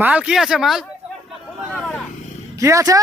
মাল কি আছে, মাল? কি আছে?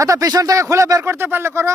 আচ্ছা পিছন থেকে খুলে বের করতে পারলে করো।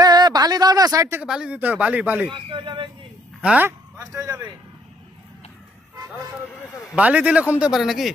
এ বালি দাও না সাইড থেকে বালি দিতে হবে, বালি বালি। হ্যাঁ? বালি দিলে কমতে পারে নাকি?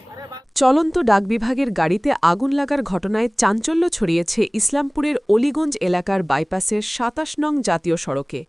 চলন্ত ডাক বিভাগের গাড়িতে আগুন লাগার ঘটনায় চাঞ্চল্য ছড়িয়েছে ইসলামপুরের অলিগঞ্জ এলাকার বাইপাসের সাতাশ নং জাতীয় সড়কে।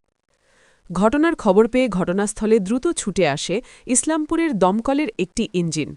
ঘটনার খবর পেয়ে ঘটনাস্থলে দ্রুত ছুটে আসে ইসলামপুরের দমকলের একটি ইঞ্জিন।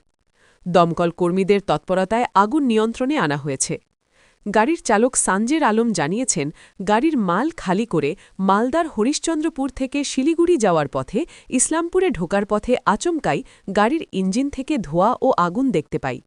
দমকল কর্মীদের তৎপরতায় আগুন নিয়ন্ত্রণে আনা হয়েছে। গাড়ির চালক সানজের আলম জানিয়েছেন, গাড়ির মাল খালি করে মালদার হরিশ্চন্দ্রপুর থেকে শিলিগুড়ি যাওয়ার পথে ইসলামপুরে ঢোকার পথে আচমকাই গাড়ির ইঞ্জিন থেকে ধোঁয়া ও আগুন দেখতে পাই।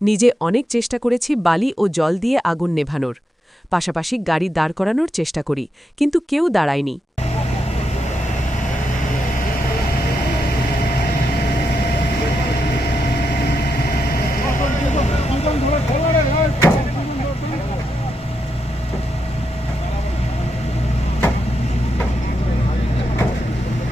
নিজে অনেক চেষ্টা করেছি বালি ও জল দিয়ে আগুন নেভানোর। পাশাপাশি গাড়ি দাঁড় করানোর চেষ্টা করি, কিন্তু কেউ দাঁড়ায়নি। 上头的头。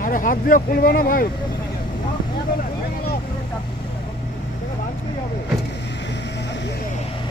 আরে হাত দিয়ে খুলবে না ভাই। হয়ে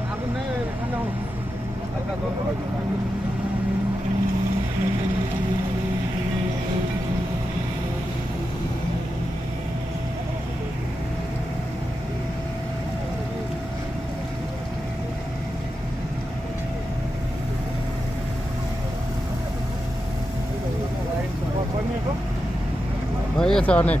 গেছে অনেক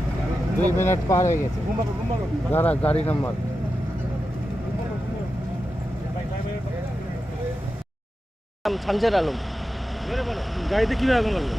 দুই মিনিট পার হয়ে গেছে দাঁড়া গাড়ি নাম্বার নাম শামসের আলম। গাড়িতে কীভাবে আগুন লাগল?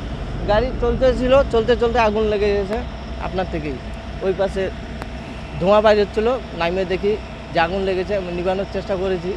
গাড়ি চলতেছিল চলতে চলতে আগুন লেগে গেছে আপনার থেকেই। ওই পাশে ধোঁয়া বাইরে হচ্ছিল নামিয়ে দেখি যে আগুন লেগেছে আমি নিবানোর চেষ্টা করেছি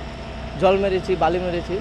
জল মেরেছি বালি মেরেছি।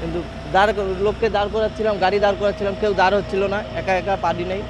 কিন্তু দাঁড় লোককে দাঁড় করাচ্ছিলাম গাড়ি দাঁড় করাচ্ছিলাম কেউ দাঁড় হচ্ছিল না একা একা পারি নেই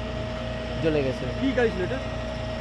জ্বলে গেছে। কি গাড়ি ছিল এটা?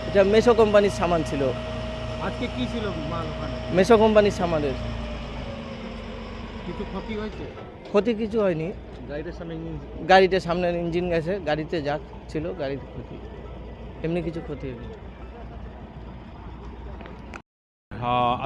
এটা মেশো কোম্পানির সামান ছিল। আজকে কি ছিল মেশো কোম্পানির সামানের। কিছু ক্ষতি হয়েছে? ক্ষতি কিছু হয়নি। গাড়িটার সামনে গাড়িতে সামনে ইঞ্জিন গেছে গাড়িতে যা ছিল গাড়িতে ক্ষতি। এমনি কিছু ক্ষতি হয়নি।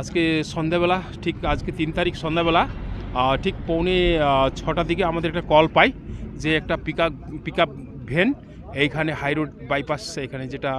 আজকে সন্ধ্যাবেলা ঠিক আজকে তিন তারিখ সন্ধ্যাবেলা ঠিক পৌনে ছটার দিকে আমাদের একটা কল পাই যে একটা pick up pick up van এইখানে হাই রোড বাইপাস এখানে যেটা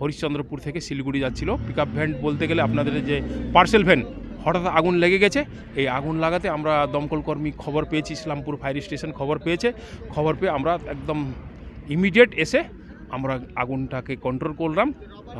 হরিশ্চন্দ্রপুর থেকে শিলিগুড়ি যাচ্ছিল। পিক আপ ভ্যান বলতে গেলে আপনাদের যে পার্সেল ভ্যান হঠাৎ আগুন লেগে গেছে। এই আগুন লাগাতে আমরা দমকল কর্মী খবর পেয়েছি, ইসলামপুর ফায়ার স্টেশন খবর পেয়েছে। খবর পেয়ে আমরা একদম ইমিডিয়েট এসে আমরা আগুনটাকে কন্ট্রোল করলাম।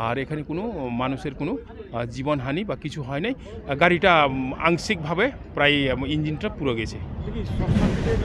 আর এখানে কোনো মানুষের কোনো জীবনহানি বা কিছু হয় নাই। গাড়িটা আংশিকভাবে প্রায় ইঞ্জিনটা পুরো গেছে।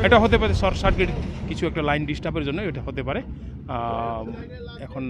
এটা হতে পারে শর্ট সার্কিট, কিছু একটা লাইন ডিস্টার্বের জন্য এটা হতে পারে। এখন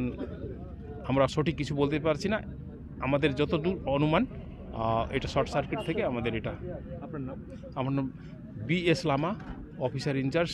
আমরা সঠিক কিছু বলতে পারছি না। আমাদের যতদূর অনুমান এটা শর্ট সার্কিট থেকে আমাদের এটা। আপনার নাম? আমার নাম B S Lama, officer in charge,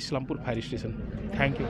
Islampur fire station. Thank you